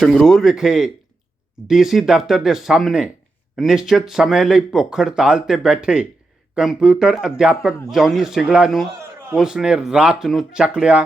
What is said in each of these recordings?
ਸੰਗਰੂਰ ਵਿਖੇ ਡੀਸੀ ਦਫ਼ਤਰ ਦੇ ਸਾਹਮਣੇ ਨਿਸ਼ਚਿਤ ਸਮੇਂ ਲਈ ਭੁੱਖ ਹੜਤਾਲ ਤੇ ਬੈਠੇ ਕੰਪਿਊਟਰ ਅਧਿਆਪਕ ਜੌਨੀ ਸਿੰਗਲਾ ਨੂੰ ਪੁਲਿਸ ਨੇ ਰਾਤ ਨੂੰ ਚੱਕ ਲਿਆ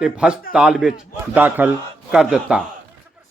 ਤੇ ਹਸਪਤਾਲ ਵਿੱਚ ਦਾਖਲ ਕਰ ਦਿੱਤਾ।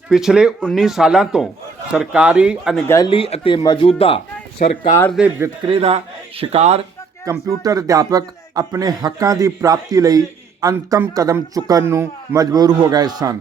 ਪਿਛਲੇ 19 ਸਾਲਾਂ ਤੋਂ ਸਰਕਾਰੀ ਅਣਗਹਿਲੀ ਅਤੇ ਮੌਜੂਦਾ ਸਰਕਾਰ ਦੇ ਵਿਤਕਰੇ ਦਾ ਸ਼ਿਕਾਰ ਕੰਪਿਊਟਰ ਅਧਿਆਪਕ ਆਪਣੇ ਹੱਕਾਂ ਦੀ ਪ੍ਰਾਪਤੀ ਲਈ ਅੰਤਮ ਕਦਮ ਚੁੱਕਣ ਨੂੰ ਮਜਬੂਰ ਹੋ ਗਏ ਸਨ।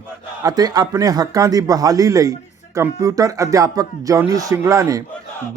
ਅਤੇ ਆਪਣੇ ਹੱਕਾਂ ਦੀ ਬਹਾਲੀ ਲਈ ਕੰਪਿਊਟਰ ਅਧਿਆਪਕ ਜੌਨੀ ਸਿੰਗਲਾ ਨੇ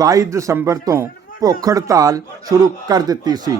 22 ਦਸੰਬਰ ਤੋਂ ਭੁੱਖ ਹੜਤਾਲ ਸ਼ੁਰੂ ਕਰ ਦਿੱਤੀ ਸੀ।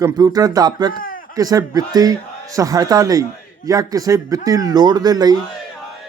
ਕੰਪਿਊਟਰ ਅਧਿਆਪਕ ਕਿਸੇ ਵਿੱਤੀ ਸਹਾਇਤਾ ਲਈ ਜਾਂ ਕਿਸੇ ਵਿੱਤੀ ਲੋੜ ਦੇ ਲਈ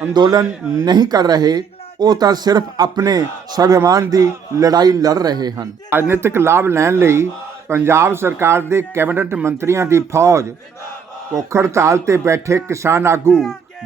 ਅੰਦੋਲਨ ਨਹੀਂ ਕਰ ਰਹੇ, ਉਹ ਤਾਂ ਸਿਰਫ ਆਪਣੇ ਸਵਾਭਿਮਾਨ ਦੀ ਲੜਾਈ ਲੜ ਰਹੇ ਹਨ। ਰਾਜਨੀਤਿਕ ਲਾਭ ਲੈਣ ਲਈ ਪੰਜਾਬ ਸਰਕਾਰ ਦੇ ਕੈਬਨਿਟ ਮੰਤਰੀਆਂ ਦੀ ਫੌਜ ਭੁੱਖ ਹੜਤਾਲ ਤੇ ਬੈਠੇ ਕਿਸਾਨ ਆਗੂ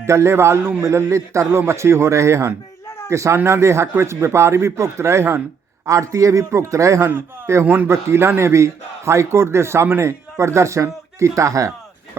ਡੱਲੇਵਾਲ ਨੂੰ ਮਿਲਣ ਲਈ ਤਰਲੋ ਮੱਛੀ ਹੋ ਰਹੇ ਹਨ। ਕਿਸਾਨਾਂ ਦੇ ਹੱਕ ਵਿੱਚ ਵਪਾਰੀ ਵੀ ਭੁਗਤ ਰਹੇ ਹਨ, ਆੜਤੀਏ ਵੀ ਭੁਗਤ ਰਹੇ ਹਨ ਤੇ ਹੁਣ ਵਕੀਲਾਂ ਨੇ ਵੀ ਹਾਈ ਕੋਰਟ ਦੇ ਸਾਹਮਣੇ ਪ੍ਰਦਰਸ਼ਨ ਕੀਤਾ ਹੈ।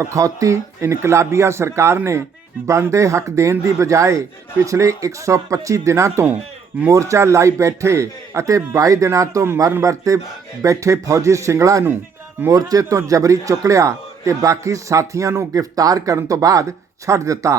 ਅਖੌਤੀ ਇਨਕਲਾਬੀਆ ਸਰਕਾਰ ਨੇ ਬੰਦੇ ਹੱਕ ਦੇਣ ਦੀ ਬਜਾਏ ਪਿਛਲੇ 125 ਦਿਨਾਂ ਤੋਂ ਮੋਰਚਾ ਲਾਈ ਬੈਠੇ ਅਤੇ 22 ਦਿਨਾਂ ਤੋਂ ਮਰਨ ਵਰਤੇ ਬੈਠੇ ਫੌਜੀ ਸਿੰਗਲਾ ਨੂੰ ਮੋਰਚੇ ਤੋਂ ਜਬਰੀ ਚੁੱਕ ਲਿਆ ਤੇ ਬਾਕੀ ਸਾਥੀਆਂ ਨੂੰ ਗ੍ਰਿਫਤਾਰ ਕਰਨ ਤੋਂ ਬਾਅਦ ਛੱਡ ਦਿੱਤਾ।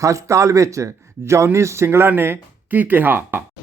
ਹਸਪਤਾਲ ਵਿੱਚ ਜੌਨੀ ਸਿੰਗਲਾ ਨੇ ਕੀ ਕਿਹਾ?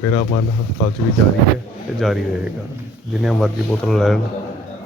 ਮੇਰਾ ਮਨ ਹਸਪਤਾਲ 'ਚ ਵੀ ਜਾਰੀ ਹੈ ਤੇ ਜਾਰੀ ਰਹੇਗਾ। ਜਿੰਨੀਆਂ ਮਰਜ਼ੀ ਬੋਤਲ ਲੈਣ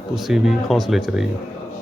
ਤੁਸੀਂ ਵੀ ਹੌਸਲੇ 'ਚ ਰਹੀਓ।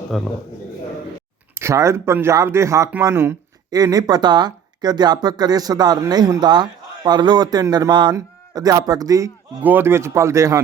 ਧੰਨਵਾਦ। ਸ਼ਾਇਦ ਪੰਜਾਬ ਦੇ ਹਾਕਮਾਂ ਨੂੰ ਇਹ ਨਹੀਂ ਪਤਾ ਕਿ ਅਧਿਆਪਕ ਕਦੇ ਸਧਾਰਨ ਨਹੀਂ ਹੁੰਦਾ ਪਰਲੋ ਅਤੇ ਨਿਰਮਾਣ ਅਧਿਆਪਕ ਦੀ ਗੋਦ ਵਿੱਚ ਪਲਦੇ ਹਨ।